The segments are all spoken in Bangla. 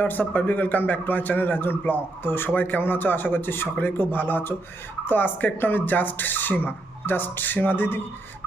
WhatsApp public welcome back to my channel Rajan blog তো সবাই কেমন আছো? আশা করছি সকলেই খুব ভালো আছো। তো আজকে একটু আমি জাস্ট সীমা জাস্ট সীমা দিদি,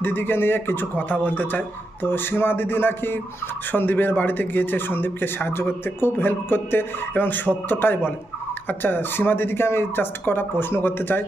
দিদিকে নিয়ে কিছু কথা বলতে চাই। তো সীমা দিদি নাকি সন্দীপের বাড়িতে গিয়েছে, সন্দীপকে সাহায্য করতে, খুব হেল্প করতে এবং সত্যটাই বলে। আচ্ছা সীমা দিদিকে আমি জাস্ট কটা প্রশ্ন করতে চাই।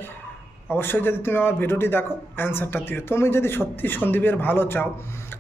অবশ্যই যদি তুমি আমার ভিডিওটি দেখো অ্যান্সারটা দিও। তুমি যদি সত্যি সন্দীপের ভালো চাও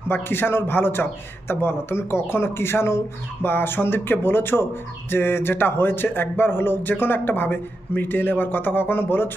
বা কিষাণুর ভালো চাও, তা বলো, তুমি কখনো কিষাণু বা সন্দীপকে বলেছ যে যেটা হয়েছে একবার হলেও যে কোনো একটা ভাবে মিটিয়ে নেবার কথা কখনো বলেছ?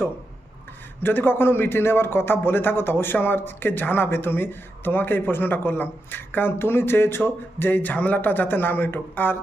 যদি কখনো মিটিয়ে নেবার কথা বলে থাকো, তো অবশ্যই আমাকে জানাবে তুমি। তোমাকে এই প্রশ্নটা করলাম। কারণ তুমি চেয়েছো যে এই ঝামেলাটা যাতে না মেটুক। আর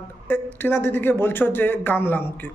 টিনা দিদিকে বলছো যে গামলামুখী।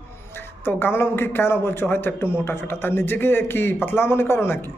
তো গামলামুখী কেন বলছো? হয়তো একটু মোটা সোটা তার নিজেকে কি পাতলা মনে করো নাকি?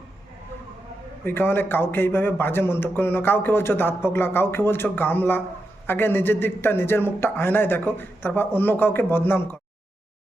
ওই কারণে কাউকে এইভাবে বাজে মন্তব্য করো না। কাউকে বলছো দাঁত পগলা, কাউকে বলছো গামলা। আগে নিজের দিকটা, নিজের মুখটা আয়নায় দেখো, তারপর অন্য কাউকে বদনাম করো।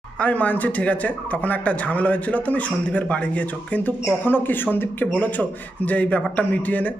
আমি মানছি ঠিক আছে, তখন একটা ঝামেলা হয়েছিল, তুমি সন্দীপের বাড়ি গিয়েছো। কিন্তু কখনো কি সন্দীপকে বলেছ যে এই ব্যাপারটা মিটিয়ে নে?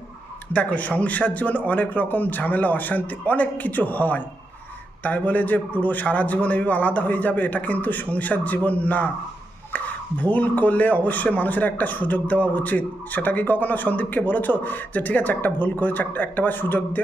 দেখো, সংসার জীবনে অনেক রকম ঝামেলা, অশান্তি, অনেক কিছু হয়। তাই বলে যে পুরো সারা জীবন এইভাবে আলাদা হয়ে যাবে, এটা কিন্তু সংসার জীবন না। ভুল করলে অবশ্যই মানুষের একটা সুযোগ দেওয়া উচিত। সেটা কি কখনো সন্দীপকে বলেছ? যে ঠিক আছে, একটা ভুল করেছে, একটা, একটাবার সুযোগ দে।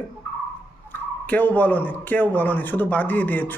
কেউ বলনি কেউ বলনি, শুধু বাদিয়ে দিয়েছ।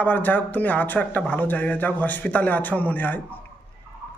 আবার যাই তুমি আছো একটা ভালো জায়গায় যাও হসপিটালে আছো মনে হয়।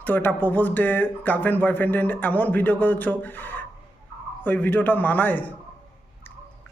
তো এটা প্রপোজ ডে গার্লফ্রেন্ড বয়ফ্রেন্ডের এমন ভিডিও করেছ, ওই ভিডিওটা মানায়?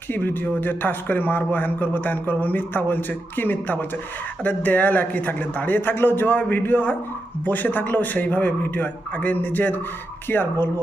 কি ভিডিও যে ঠাস করে মারবো হ্যান করব ত্যান করব, মিথ্যা বলছে, কি মিথ্যা বলছে? আরে দেয়াল একই থাকলে, দাঁড়িয়ে থাকলেও যেভাবে ভিডিও হয়, বসে থাকলেও সেইভাবে ভিডিও হয়। আগে নিজের কি আর বলব?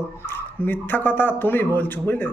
মিথ্যা কথা তুমি বলছো, বুঝলে?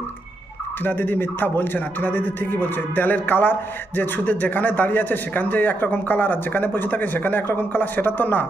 টিনা দিদি মিথ্যা বলছে না, টিনা দিদি ঠিকই বলছে, দেয়ালের কালার যে শুধু যেখানে দাঁড়িয়ে আছে, সেখানে যে একরকম কালার আর যেখানে বসে থাকে, সেখানে একরকম কালার সেটা তো না।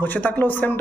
বসে থাকলেও সেম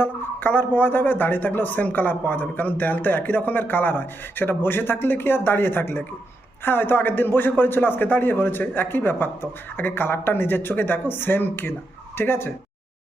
কালার পাওয়া যাবে, দাঁড়িয়ে থাকলেও সেম কালার পাওয়া যাবে, কারণ দেয়াল তো একই রকমের কালার হয়। সেটা বসে থাকলে কি আর দাঁড়িয়ে থাকলে কি? হ্যাঁ হয়তো আগের দিন বসে করেছিল, আজকে দাঁড়িয়ে করেছে। একই ব্যাপার তো। আগে কালারটা নিজের চোখে দেখো সেম কি না ঠিক আছে?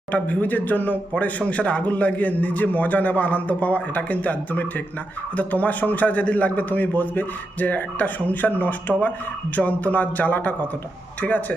ওটা ভিউজের জন্য পরের সংসারে আগুন লাগিয়ে নিজে মজা নেওয়া, আনন্দ পাওয়া, এটা কিন্তু একদমই ঠিক না। হয়তো তোমার সংসার যেদিন লাগবে তুমি বুঝবে যে একটা সংসার নষ্ট হওয়া যন্ত্রণার জ্বালাটা কতটা, ঠিক আছে?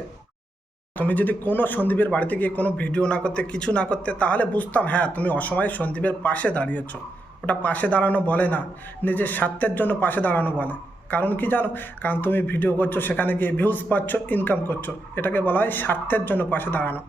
তুমি যদি কোনো সন্দীপের বাড়িতে গিয়ে কোনো ভিডিও না করতে, কিছু না করতে, তাহলে বুঝতাম হ্যাঁ তুমি অসময়ে সন্দীপের পাশে দাঁড়িয়েছো। ওটা পাশে দাঁড়ানো বলে না, নিজের স্বার্থের জন্য পাশে দাঁড়ানো বলে। কারণ কি জানো? কারণ তুমি ভিডিও করছ, সেখানে গিয়ে ভিউজ পাচ্ছ ইনকাম করছ। এটাকে বলা হয় স্বার্থের জন্য পাশে দাঁড়ানো।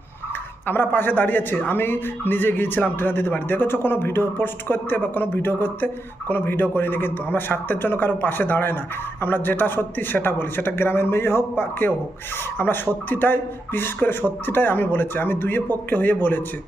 আমরা পাশে দাঁড়িয়েছি, আমি নিজে গিয়েছিলাম ট্রেনা দিতে বাড়ি। দেখেছ কোনো ভিডিও পোস্ট করতে বা কোনো ভিডিও করতে? কোনো ভিডিও করিনি কিন্তু। আমরা স্বার্থের জন্য কারও পাশে দাঁড়াই না। আমরা যেটা সত্যি সেটা বলি। সেটা গ্রামের মেয়ে হোক বা কেউ হোক। আমরা সত্যিটাই, বিশেষ করে সত্যিটাই আমি বলেছি। আমি দুইয়ে পক্ষে হয়ে বলেছি।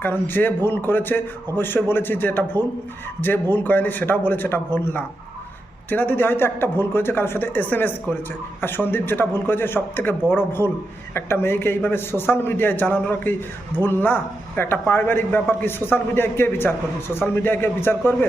কারণ যে ভুল করেছে, অবশ্যই বলেছি যে এটা ভুল। যে ভুল করেনি, সেটাও বলেছে, এটা ভুল না। টিনা দিদি হয়তো একটা ভুল করেছে, কারোর সাথে এস এম এস করেছে। আর সন্দীপ যেটা ভুল করেছে সব থেকে বড় ভুল, একটা মেয়েকে এইভাবে সোশ্যাল মিডিয়ায় জানানোটা কি ভুল না? একটা পারিবারিক ব্যাপার কি সোশ্যাল মিডিয়ায় কে বিচার করবে? সোশ্যাল মিডিয়ায় কেউ বিচার করবে?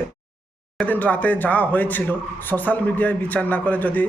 সেদিন রাতে যা হয়েছিল সোশ্যাল মিডিয়ায় বিচার না করে যদি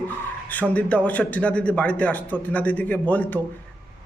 সন্দীপদা অবশ্যই টিনা দিদি বাড়িতে আসতো, টিনা দিদিকে বলতো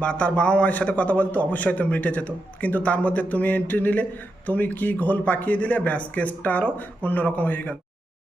বা তার বাবা মায়ের সাথে কথা বলতো, অবশ্যই তো মিটে যেত। কিন্তু তার মধ্যে তুমি এন্ট্রি নিলে, তুমি কি ঘোল পাকিয়ে দিলে, ব্যাস কেসটা আরও অন্যরকম হয়ে গেল।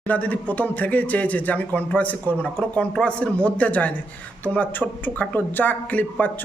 টিনা দিদি প্রথম থেকেই চেয়েছে যে আমি কন্ট্রোভার্সি করব না। কোনো কন্ট্রোভার্সির মধ্যে যায়নি। তোমরা ছোট্ট খাটো যা ক্লিপ পাচ্ছ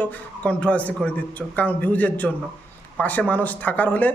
কন্ট্রোভার্সি করে দিচ্ছ, কারণ ভিউজের জন্য। পাশে মানুষ থাকার হলে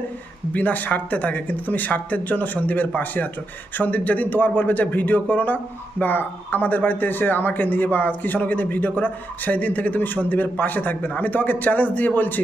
বিনা স্বার্থে থাকে। কিন্তু তুমি স্বার্থের জন্য সন্দীপের পাশে আছো। সন্দীপ যেদিন তোমার বলবে যে, ভিডিও করো না বা আমাদের বাড়িতে এসে আমাকে নিয়ে বা কিষণকে নিয়ে ভিডিও করো সেই দিন থেকে তুমি সন্দীপের পাশে থাকবে না। আমি তোমাকে চ্যালেঞ্জ দিয়ে বলছি,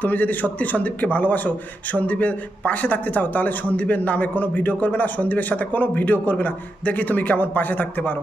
তুমি যদি সত্যি সন্দীপকে ভালোবাসো, সন্দীপের পাশে থাকতে চাও, তাহলে সন্দীপের নামে কোনো ভিডিও করবে না, সন্দীপের সাথে কোনো ভিডিও করবে না। দেখি তুমি কেমন পাশে থাকতে পারো।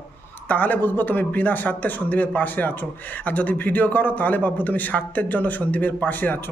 তাহলে বুঝব তুমি বিনা স্বার্থে সন্দীপের পাশে আছো। আর যদি ভিডিও করো, তাহলে ভাববো তুমি স্বার্থের জন্য সন্দীপের পাশে আছো।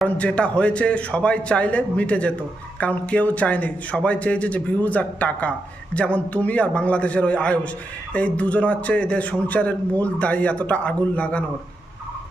কারণ যেটা হয়েছে, সবাই চাইলে মিটে যেত। কারণ কেউ চায়নি। সবাই চেয়েছে যে ভিউজ আর টাকা। যেমন তুমি আর বাংলাদেশের ওই আয়ুষ। এই দুজন হচ্ছে এদের সংসারের মূল দায়ী, এতটা আগুন লাগানোর।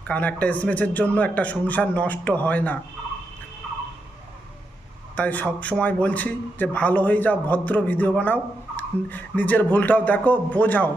কারণ একটা এসএমএসের জন্য একটা সংসার নষ্ট হয় না। তাই সব সময় বলছি যে ভালো হয়ে যাও, ভদ্র ভিডিও বানাও। নিজের ভুলটাও দেখো, বোঝাও।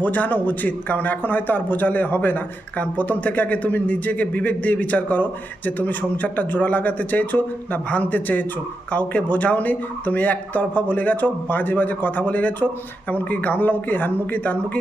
বোঝানো উচিত, কারণ এখন হয়তো আর বোঝালে হবে না। কারণ প্রথম থেকে আগে তুমি নিজেকে বিবেক দিয়ে বিচার করো যে তুমি সংসারটা জোড়া লাগাতে চেয়েছো না ভাঙতে চেয়েছো। কাউকে বোঝাওনি, তুমি একতরফা বলে গেছো, বাজে বাজে কথা বলে গেছো, এমনকি গামলামুখী হ্যানমুখী ত্যানমুখী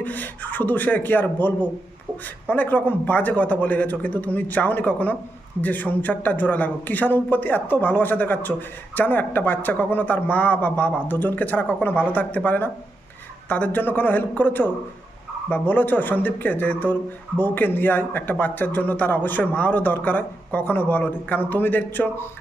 শুধু সে কি আর বলব? অনেক রকম বাজে কথা বলে গেছো, কিন্তু তুমি চাওনি কখনো যে সংসারটা জোড়া লাগো কিষাণুর প্রতি এত ভালোবাসা দেখাচ্ছ। জানো একটা বাচ্চা কখনো তার মা বা বাবা দুজনকে ছাড়া কখনো ভালো থাকতে পারে না? তাদের জন্য কোনো হেল্প করেছ? বা বলেছ সন্দীপকে যে তোর বউকে নিয়ে আয়, একটা বাচ্চার জন্য তার অবশ্যই মারও দরকার হয় কখনও বলনি। কারণ তুমি দেখছ,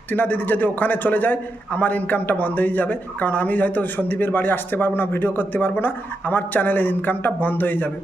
টিনা দিদি যদি ওখানে চলে যায়, আমার ইনকামটা বন্ধ হয়ে যাবে। কারণ আমি হয়তো সন্দীপের বাড়ি আসতে পারব না ভিডিও করতে পারব না, আমার চ্যানেলের ইনকামটা বন্ধ হয়ে যাবে।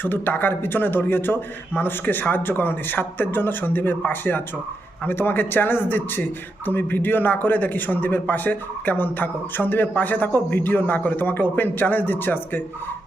শুধু টাকার পিছনে দৌড়িয়েছ, মানুষকে সাহায্য করনি, স্বার্থের জন্য সন্দীপের পাশে আছো। আমি তোমাকে চ্যালেঞ্জ দিচ্ছি। তুমি ভিডিও না করে দেখি সন্দীপের পাশে কেমন থাকো। সন্দীপের পাশে থাকো ভিডিও না করে। তোমাকে ওপেন চ্যালেঞ্জ দিচ্ছি আজকে।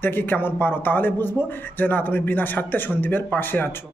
দেখি কেমন পারো। তাহলে বুঝব যে না, তুমি বিনা স্বার্থে সন্দীপের পাশে আছো।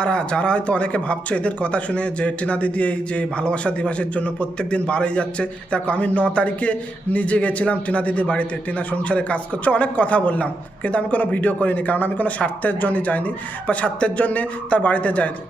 আর হ্যাঁ যারা হয়তো অনেকে ভাবছ এদের কথা শুনে যে টিনা দিদি এই যে ভালোবাসা দিবসের জন্য প্রত্যেক দিন হয়ে যাচ্ছে। দেখো, আমি ন তারিখে নিজে গেছিলাম টিনা দিদির বাড়িতে। টিনা সংসারে কাজ করছে, অনেক কথা বললাম। কিন্তু আমি কোনো ভিডিও করিনি, কারণ আমি কোনো স্বার্থের জন্য যাইনি বা স্বার্থের জন্যে তার বাড়িতে যাইনি।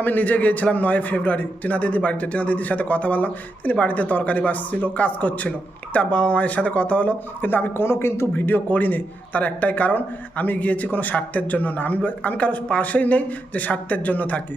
আমি নিজে গিয়েছিলাম নয় ফেব্রুয়ারি। টিনা দিদি বাড়িতে, টিনা দিদির সাথে কথা বললাম। তিনি বাড়িতে তরকারি বাসছিল, কাজ করছিল। তার বাবা মায়ের সাথে কথা হলো, কিন্তু আমি কোনো কিন্তু ভিডিও করিনি। তার একটাই কারণ, আমি গিয়েছি কোনো স্বার্থের জন্য না। আমি আমি কারোর পাশেই নেই যে স্বার্থের জন্য থাকি।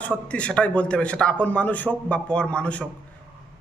সত্যি সেটাই বলতে হবে, সেটা আপন মানুষ হোক বা পর মানুষ হোক।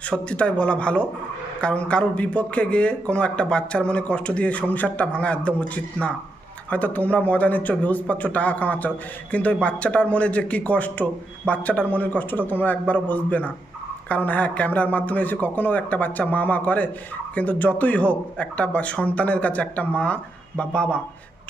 সত্যিটাই বলা ভালো, কারণ কারোর বিপক্ষে গিয়ে কোনো একটা বাচ্চার মনে কষ্ট দিয়ে সংসারটা ভাঙা একদম উচিত না। হয়তো তোমরা মজা নিচ্ছ ভিউজ পাচ্ছ, টাকা কামাচ্ছ, কিন্তু ওই বাচ্চাটার মনে যে কি কষ্ট, বাচ্চাটার মনের কষ্টটা তোমরা একবারও বুঝবে না। কারণ হ্যাঁ ক্যামেরার মাধ্যমে এসে কখনও একটা বাচ্চা মা মা করে, কিন্তু যতই হোক, একটা সন্তানের কাছে একটা মা বা বাবা,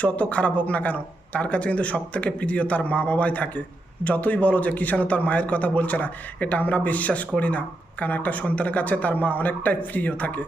যত খারাপ হোক না কেন, তার কাছে কিন্তু সব থেকে প্রিয় তার মা বাবাই থাকে। যতই বলো যে কিষাণু তার মায়ের কথা বলছে না, এটা আমরা বিশ্বাস করি না। কারণ একটা সন্তানের কাছে তার মা অনেকটাই প্রিয় থাকে।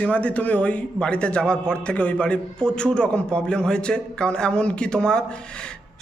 সীমাদি তুমি ওই বাড়িতে যাওয়ার পর থেকে ওই বাড়ির প্রচুর রকম প্রবলেম হয়েছে। কারণ এমনকি তোমার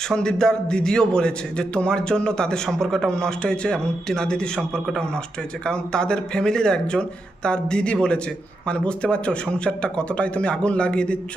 সন্দীপদার দিদিও বলেছে যে তোমার জন্য তাদের সম্পর্কটাও নষ্ট হয়েছে এবং টিনা দিদির সম্পর্কটাও নষ্ট হয়েছে। কারণ তাদের ফ্যামিলির একজন তার দিদি বলেছে। মানে বুঝতে পারছ সংসারটা কতটাই তুমি আগুন লাগিয়ে দিচ্ছ?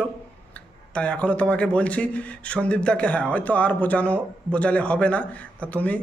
তাই এখনও তোমাকে বলছি, সন্দীপদাকে হ্যাঁ হয়তো আর বোঝানো, বোঝালে হবে না। তা তুমি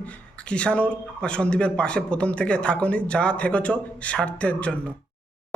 কিষাণুর বা সন্দীপের পাশে প্রথম থেকে থাকোনি, যা থেকেছ স্বার্থের জন্য।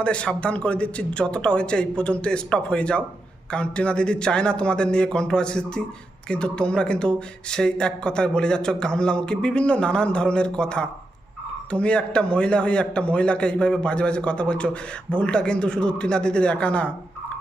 আমাদের সাবধান করে দিচ্ছি, যতটা হয়েছে এই পর্যন্ত স্টপ হয়ে যাও। কারণ টিনা দিদি চায় না তোমাদের নিয়ে কন্ট্রোভার্সি কিন্তু তোমরা কিন্তু সেই এক কথায় বলে যাচ্ছ গামলামুখী, বিভিন্ন নানান ধরনের কথা। তুমি একটা মহিলা হয়ে একটা মহিলাকে এইভাবে বাজে বাজে কথা বলছো, ভুলটা কিন্তু শুধু টিনা দিদির একা না।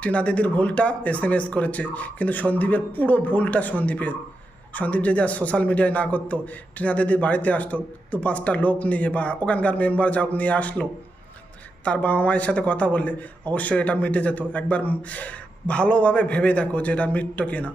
টিনা দিদির ভুলটা এস এম এস করেছে, কিন্তু সন্দীপের পুরো ভুলটা সন্দীপের। সন্দীপ যদি আর সোশ্যাল মিডিয়ায় না করতো, টিনা দিদির বাড়িতে আসতো দু পাঁচটা লোক নিয়ে বা ওখানকার মেম্বার যাও নিয়ে আসলো। তার বাবা মায়ের সাথে কথা বললে অবশ্যই এটা মিটে যেত। একবার ভালোভাবে ভেবে দেখো যে এটা মিটতো কিনা।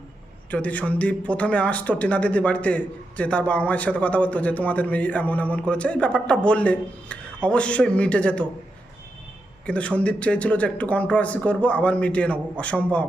যদি সন্দীপ প্রথমে আসতো টিনা দিদি বাড়িতে যে তার বাবা মায়ের সাথে কথা বলতো যে তোমাদের মেয়ে এমন এমন করেছে, এই ব্যাপারটা বললে অবশ্যই মিটে যেত। কিন্তু সন্দীপ চেয়েছিল যে একটু কন্ট্রোভার্সি করব, আবার মিটিয়ে নেব। অসম্ভব।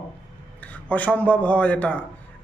অসম্ভব হয় এটা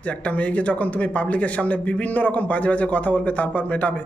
যে একটা মেয়েকে যখন তুমি পাবলিকের সামনে বিভিন্ন রকম বাজে বাজে কথা বলবে, তারপর মেটাবে,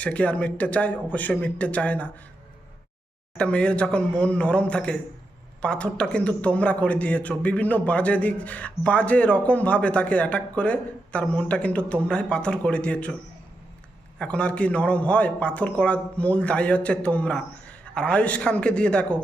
সে কি আর মিটতে চায়? অবশ্যই মিটতে চায় না। একটা মেয়ের যখন মন নরম থাকে, পাথরটা কিন্তু তোমরা করে দিয়েছ। বিভিন্ন বাজে দিক, বাজে রকমভাবে তাকে অ্যাটাক করে, তার মনটা কিন্তু তোমরাই পাথর করে দিয়েছ। এখন আর কি নরম হয়? পাথর করার মূল দায়ী হচ্ছে তোমরা। আর আয়ুষ খানকে দিয়ে দেখো,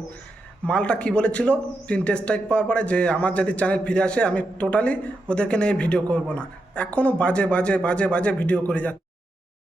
মালটা কি বলেছিল? তিনটে স্ট্রাইক পাওয়ার পরে যে আমার যদি চ্যানেল ফিরে আসে, আমি টোটালি ওদেরকে নিয়ে ভিডিও করব না। এখনও বাজে বাজে বাজে বাজে ভিডিও করে যাচ্ছে।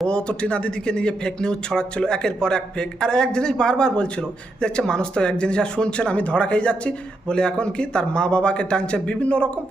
ও তো টিনা দিদিকে নিয়ে ফেক নিউজ ছড়াচ্ছিল, একের পর এক ফেক আর এক জিনিস বারবার বলছিল, দেখছে মানুষ তো এক জিনিস আর শুনছে না, আমি ধরা খেয়ে যাচ্ছি। বলে এখন কি, তার মা বাবাকে টানছে বিভিন্ন রকম।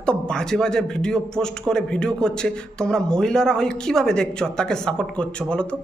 এত বাজে বাজে ভিডিও পোস্ট করে ভিডিও করছে, তোমরা মহিলারা হয়ে কীভাবে দেখছ আর তাকে সাপোর্ট করছ বলো তো?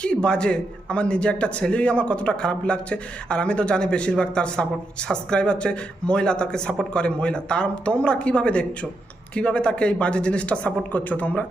কি বাজে, আমার নিজে একটা ছেলেই আমার কতটা খারাপ লাগছে। আর আমি তো জানি বেশিরভাগ তার সাপোর্ট সাবস্ক্রাইব হচ্ছে মহিলা, তাকে সাপোর্ট করে মহিলা। তার, তোমরা কীভাবে দেখছ? কীভাবে তাকে এই বাজে জিনিসটা সাপোর্ট করছ তোমরা?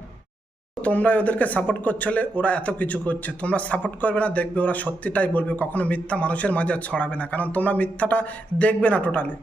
তোমরা ওদেরকে সাপোর্ট করছিলে, ওরা এত কিছু করছে। তোমরা সাপোর্ট করবে না, দেখবে ওরা সত্যিটাই বলবে, কখনো মিথ্যা মানুষের মাঝে ছড়াবে না। কারণ তোমরা মিথ্যাটা দেখবে না টোটালি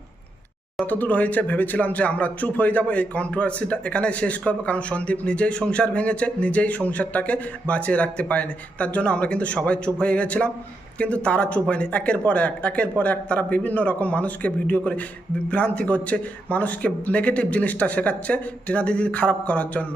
যতদূর হয়েছে, ভেবেছিলাম যে আমরা চুপ হয়ে যাব, এই কন্ট্রোভার্সিটা এখানে শেষ করব, কারণ সন্দীপ নিজেই সংসার ভেঙেছে, নিজেই সংসারটাকে বাঁচিয়ে রাখতে পারেনি। তার জন্য আমরা কিন্তু সবাই চুপ হয়ে গেছিলাম, কিন্তু তারা চুপ হয়নি। একের পর এক, একের পর এক তারা বিভিন্ন রকম মানুষকে ভিডিও করে বিভ্রান্তি করছে, মানুষকে নেগেটিভ জিনিসটা শেখাচ্ছে টিনা দিদির খারাপ করার জন্য।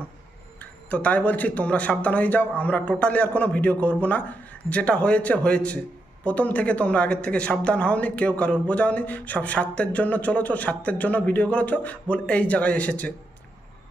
তো তাই বলছি, তোমরা সাবধান হয়ে যাও। আমরা টোটালি আর কোনো ভিডিও করব না। যেটা হয়েছে হয়েছে। প্রথম থেকে তোমরা আগের থেকে সাবধান হওনি, কেউ কারোর বোঝাওনি। সব স্বার্থের জন্য চলেছো, স্বার্থের জন্য ভিডিও করেছ বল এই জায়গায় এসেছে।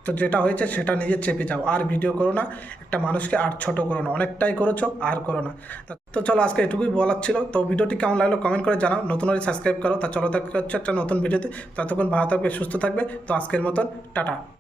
তো যেটা হয়েছে, সেটা নিজে চেপে যাও। আর ভিডিও করো না। একটা মানুষকে আর ছোট করো না। অনেকটাই করেছ, আর করো না। তা- চলো, আজকে এটুকুই বলার ছিল। তো ভিডিওটি কেমন লাগল কমেন্ট করে জানাও। নতুন হলে সাবস্ক্রাইব করো। তা চলো দেখা হচ্ছে একটা নতুন ভিডিওতে ততক্ষণ ভালো থাকবে, সুস্থ থাকবে। তো আজকের মতন, টাটা।